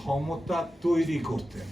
ক্ষমতা তৈরি করতেন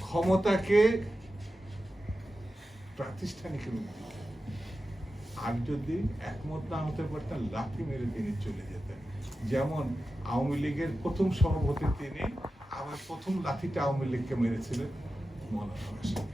ক্ষমতাকে প্রাতিষ্ঠানিক রূপ আর যদি একমত না হতে পারতেন লাঠি মেরে তিনি চলে যেতেন। যেমন আওয়ামী লীগের প্রথম সভাপতি তিনি আবার প্রথম লাঠিটা আওয়ামী লীগকে মেরেছিলেন মৌলানা ভাসানী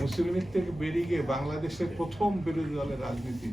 মুসলিম থেকে বেরিয়ে গিয়ে বাংলাদেশের প্রথম বিরোধী দলের রাজনীতি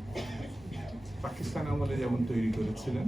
পাকিস্তান আমলে যেমন তৈরি করেছিলেন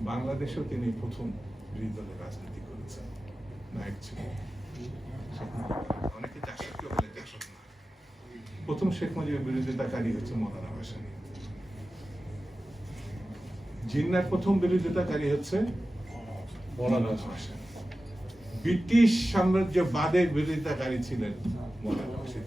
বাংলাদেশেও তিনি প্রথম বিরোধী রাজনীতি করেছেন। নায়ক ছিলেন। অনেকে বলে না। প্রথম শেখ মুজিবের বিরোধিতাকারী হচ্ছে মৌলানা ভাসানী। জিন্নার প্রথম বিরোধিতাকারী হচ্ছে মৌলানা ভাসানী। ব্রিটিশ বিরোধিতাকারী ছিলেন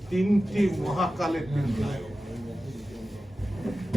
তিনটি মহাকালের নায়ক।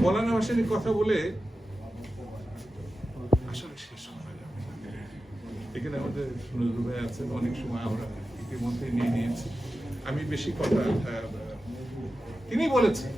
মৌলানা ভাসানীর কথা বলে আসলে শেষ করা যাবে না। এখানে আমাদের নজরুল ভাই আছেন, অনেক সময় আমরা ইতিমধ্যে নিয়ে নিয়েছি। আমি বেশি কথা তিনি বলেছেন,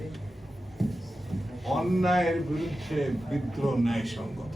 অন্যায়ের বিরুদ্ধে বিদ্রোহ ন্যায় সঙ্গত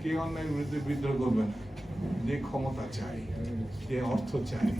কে অন্যায়ের বিরুদ্ধে বিদ্রোহ করবে না? যে ক্ষমতা চাই যে অর্থ চাই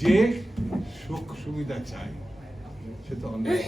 যে সুখ সুবিধা চাই সে তো অন্যায়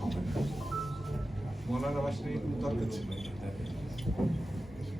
হবে না। মৌলানা আসলে দরকার ছিল।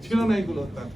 ছিল না এগুলো তার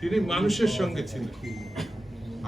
তিনি মানুষের সঙ্গে ছিলেন।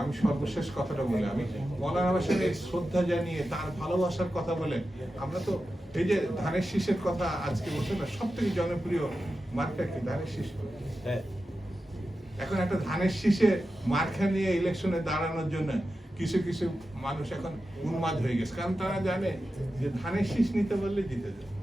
আমি সর্বশেষ কথাটা বলি, আমি মৌলানা ভাসানের শ্রদ্ধা জানিয়ে তার ভালোবাসার কথা বলে আমরা তো এই যে ধানের শীষের কথা আজকে বলছে না সব থেকে জনপ্রিয় মার্কা কি ধানের শীষ। এখন একটা ধানের শীষে মার্কা নিয়ে ইলেকশনে দাঁড়ানোর জন্য কিছু কিছু মানুষ এখন উন্মাদ হয়ে গেছে। কারণ তারা জানে যে ধানের শীষ নিতে পারলে জিতে যাবে।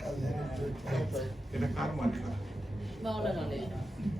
এটা কার মার্কা?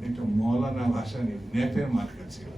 এটা মৌলানা ভাসানী নেটের মার্কা ছিল।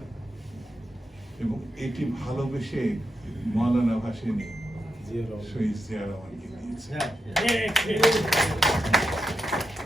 এবং এটি ভালোবেসে মৌলানা ভাসানী শহীদ জিয়া রহমানকে দিয়েছে।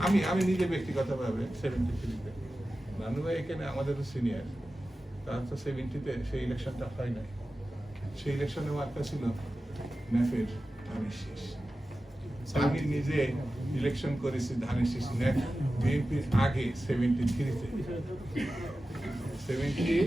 আমি আমি নিজে ব্যক্তিগতভাবে সেভেন্টি থ্রিতে নানু ভাই এখানে আমাদের সিনিয়র তার তো সেভেন্টিতে সেই ইলেকশনটা হয় নাই। সেই ইলেকশনে মার্কা ছিল নেফের ধানের শীষ। আমি নিজে ইলেকশন করেছি ধানের শীষ নেট বিএনপির আগে সেভেন্টি থ্রিতে সেভেন্টি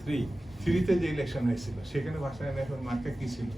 থ্রি থ্রিতে যে ইলেকশন হয়েছিল সেখানে ভাষায় নেফের মার্কা কি ছিল?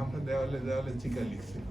আমরা দেওয়ালে দেওয়ালে চিকা লিখছিল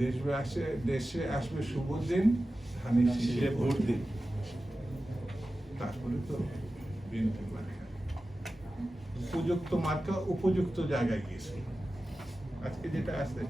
দেশবে আসে দেশে আসবে শুভ দিন ধানের শীষে ভোট দিন তারপরে তো বিএনপি উপযুক্ত মার্কা উপযুক্ত জায়গায় গিয়েছিল আজকে যেটা আছে,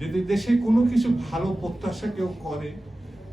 যদি দেশে কোনো কিছু ভালো প্রত্যাশা কেউ করে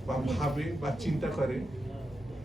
বা ভাবে বা চিন্তা করে,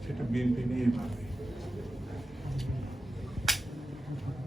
সেটা বিএনপি নিয়ে ভাবে।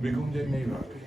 বেগম যে নেই ভাবে।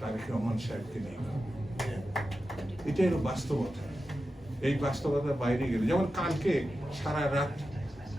তারেক রহমান সাহেবকে নিয়ে ভাবে। এটাই হলো বাস্তবতা। এই বাস্তবতার বাইরে গেলে। যেমন কালকে সারা রাত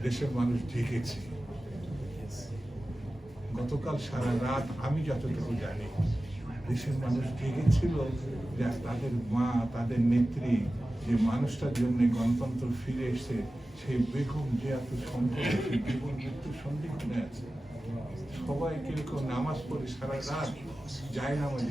দেশের মানুষ জেগেছে গতকাল সারা রাত আমি যতটুকু জানি, দেশের মানুষ জেগেছিল যে তাদের মা, তাদের নেত্রী, যে মানুষটার জন্য গণতন্ত্র ফিরে এসে সেই বেগম যে এত সেই জীবন মৃত্যু সন্দিগ্ধে আছে? সবাই কেউ কেউ নামাজ পড়ে সারা রাত যায় নামাজ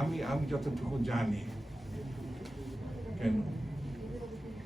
আমি আমি যতটুকু জানি কেন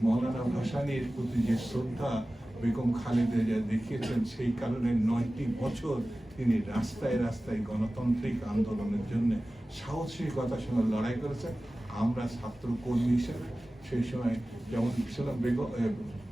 মৌলানা ভাসানির প্রতি যে শ্রদ্ধা বেগম খালেদা যা দেখিয়েছেন, সেই কারণে নয়টি বছর তিনি রাস্তায় রাস্তায় গণতান্ত্রিক আন্দোলনের জন্য সাহসিকতার সঙ্গে লড়াই করেছেন। আমরা ছাত্র কর্মী হিসেবে সেই সময় যেমন ছিলাম বেগম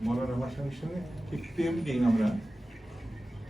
মৌলানা ভাসানির সঙ্গে, ঠিক তেমনি আমরা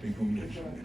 বেগমের সঙ্গে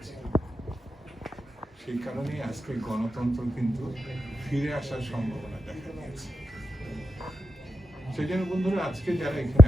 সেই কারণেই আজকে গণতন্ত্র কিন্তু ফিরে আসার সম্ভাবনা দেখা দিয়েছে। সেই জন্য বন্ধুরা আজকে যারা এখানে